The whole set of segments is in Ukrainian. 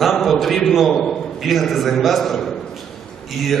Нам потрібно бігати за інвесторами і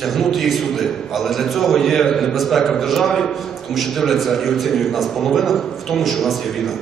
тягнути їх сюди. Але для цього є небезпека в державі, тому що дивляться і оцінюють нас по новинах в тому, що в нас є війна.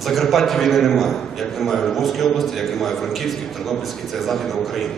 В Закарпатті війни немає, як немає в Львовській області, як немає в Франківській, в Тернопільській, це Західна Україна.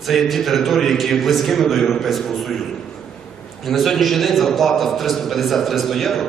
Це є ті території, які є близькими до Європейського Союзу. І на сьогоднішній день зарплата в 350-300 євро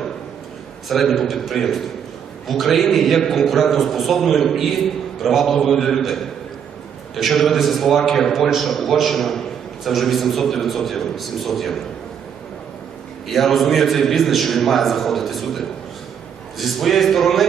середньо по підприємству в Україні є конкурентоспособною і привабливою для людей. Якщо дивитися Словакія, Польща, Угорщина, це вже 800-900 євро, 700 євро. І я розумію цей бізнес, що він має заходити сюди. Зі своєї сторони,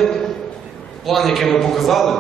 план, який ми показали,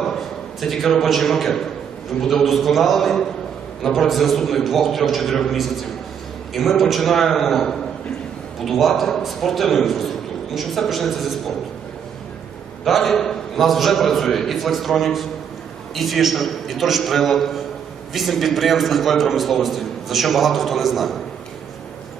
це тільки робочий макет. Він буде удосконалений на протязі наступних 2-3-4 місяців. І ми починаємо будувати спортивну інфраструктуру, тому що все почнеться зі спорту. Далі у нас вже працює і Flextronics, і Fisher, і Торчприлад, вісім підприємств легкої промисловості, за що багато хто не знає.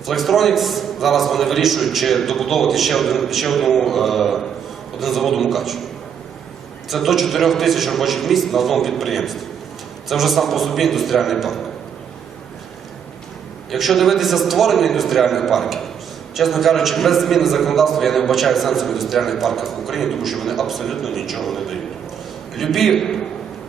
Flextronics зараз вони вирішують, чи добудовувати ще один, ще одну, е, один завод у Мукачу. Це до 4 тисяч робочих місць на одному підприємстві. Це вже сам по собі індустріальний парк. Якщо дивитися створення індустріальних парків, чесно кажучи, без зміни законодавства я не вбачаю сенсу в індустріальних парках в Україні, тому що вони абсолютно нічого не дають. Любі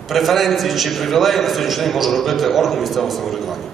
преференції чи привілеї на сьогоднішній день може робити орган місцевого самоврядування,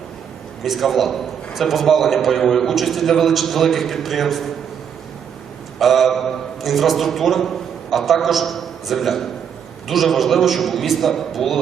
міська влада. Це позбавлення пайової участі для великих підприємств, е, інфраструктура, а також земля. Дуже важливо, щоб у міста був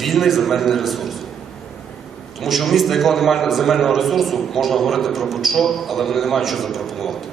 вільний земельний ресурс. Тому що в міста, якого немає земельного ресурсу, можна говорити про будь-що, але вони не мають що запропонувати.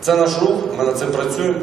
Це наш рух, ми над цим працюємо.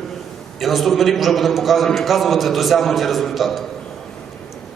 І наступний рік вже будемо показувати, досягнуті результати.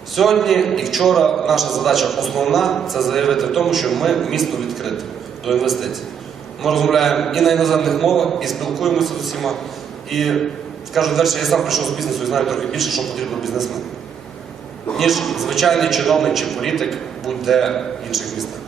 Сьогодні і вчора наша задача основна це заявити в тому, що ми місто відкрите до інвестицій. Ми розмовляємо і на іноземних мовах, і спілкуємося з усіма. І скажу далі, я сам прийшов з бізнесу і знаю трохи більше, що потрібно бізнесмену ніж звичайний чиновник чи політик будь-де в інших містах.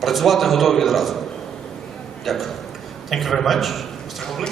Працювати готові відразу. Дякую. Thank you very much. Mr. Hoblik.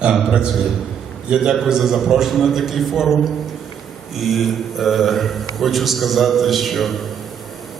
А, працює. Я дякую за запрошення на такий форум. І е, хочу сказати, що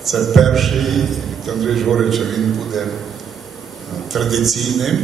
це перший, Віктор Андрійович говорить, що він буде е, традиційним.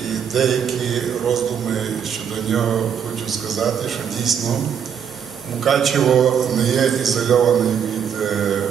І деякі роздуми щодо нього хочу сказати, що дійсно Мукачево не є ізольований від е,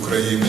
України.